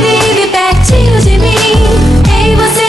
vive pertinho de mim. Ei, você